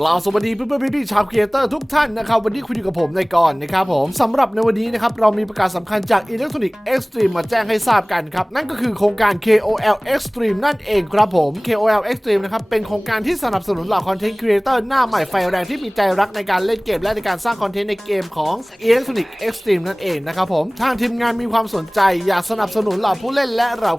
กล่าวสวัสดีเพื่อนๆพี่ๆชาวครีเอเตอร์ทุกท่านนะครับ วันนี้คุณอยู่กับผมในก่อนนะครับผมสำหรับในวันนี้นะครับ เรามีประกาศสำคัญจาก Electronic Extreme มาแจ้งให้ทราบกันครับ นั่นก็คือโครงการ KOL Extreme นั่นเองครับผม KOL Extreme นะครับ เป็นโครงการที่สนับสนุนเหล่าคอนเทนต์ครีเอเตอร์หน้าใหม่ไฟแรงที่มีใจรักในการเล่นเกม และในการสร้างคอนเทนต์ในเกมของ Electronic Extreme นั่นเองนะครับผมทางทีมงานมีความสนใจ อยากสนับสนุนเหล่าผู้เล่นและเหล่า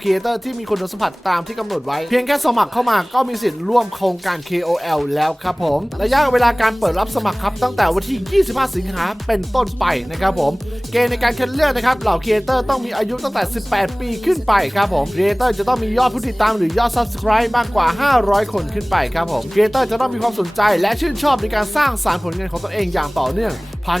ครีเอเตอร์ที่มีคุณสมบัติตามที่กำหนดไว้ เพียงแค่สมัครเข้ามาก็มีสิทธิ์ร่วมโครงการ KOL แล้วครับผมระยะเวลาการเปิดรับสมัครครับตั้งแต่วันที่ 25 สิงหาเป็นต้นไปนะครับผม เกณฑ์ในการคัดเลือกนะครับเหล่าครีเอเตอร์ต้องมีอายุตั้งแต่ 18 ปีขึ้นไปครับผมครีเอเตอร์จะต้องมียอดผู้ติดตามหรือยอด Subscribe มากกว่า 500 คนขึ้นไปครับผมครีเอเตอร์จะต้องมีความสนใจและชื่นชอบในการสร้างสารรค์ผลงานของตัวเองอย่างต่อเนื่อง ผ่าน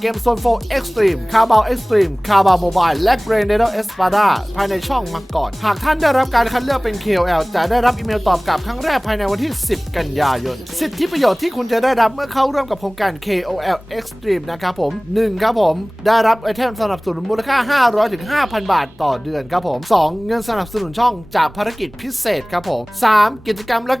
เกม Zone 4 Extreme คาบา Extreme คาบา Mobile และ Grenade Espada ภายในช่องมาก่อน หากท่านได้รับการคัดเลือกเป็น KOL จะได้รับอีเมลตอบกลับครั้งแรกภายในวันที่ 10 กันยายน สิทธิประโยชน์ที่คุณจะได้รับเมื่อเข้าร่วมกับโครงการ KOL Extreme นะครับผม 1 ครับผม ได้รับไอเทมสนับสนุนมูลค่า 500ถึง5,000 บาทต่อเดือนครับผม 2 เงินสนับสนุนช่องจากภารกิจพิเศษครับผม 3 กิจกรรมลัค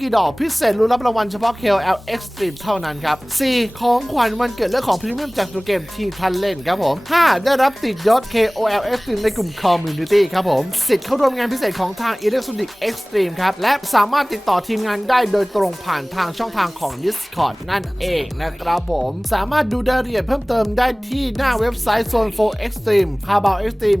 กี้ดอกพิเศษรู้นรับรางวัลเฉพาะ KOL Extreme เท่านั้นครับ 4 ของขวัญวันเกิดและของพรีเมียมจากตัวเกมที่ท่านเล่นครับผม 5 ได้รับติดยศ KOL Extreme ในกลุ่ม Community ครับผม สิทธิ์เข้าร่วมงานพิเศษของทาง Electronic Extreme ครับ และสามารถติดต่อทีมงานได้โดยตรงผ่านทางช่องทางของ Discord นั่นเองนะครับผม สามารถดูรายละเอียดเพิ่มเติมได้ที่หน้าเว็บไซต์ Zone 4 Extreme c a r b a o Extreme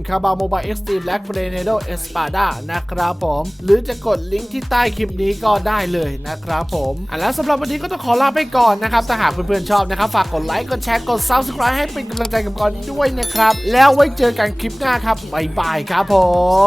c a r b a o Mobile Extreme และ Grenado Espada นะครับผม หรือจะกดลิงก์ที่ใต้คลิปนี้ก็ได้เลยนะครับผมอะแล้วสำหรับวันนี้ก็ต้องขอลาไปก่อนนะครับถ้าหากเพื่อนๆชอบนะครับฝากกดไลค์กดแชร์กด Subscribe ให้เป็นกำลังใจกับกอนด้วยนะครับ แล้วไว้เจอกันคลิปหน้าครับบ๊ายบายครับผ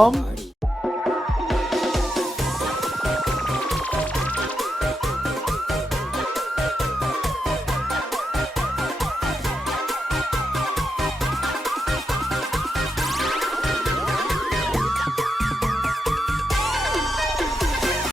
ม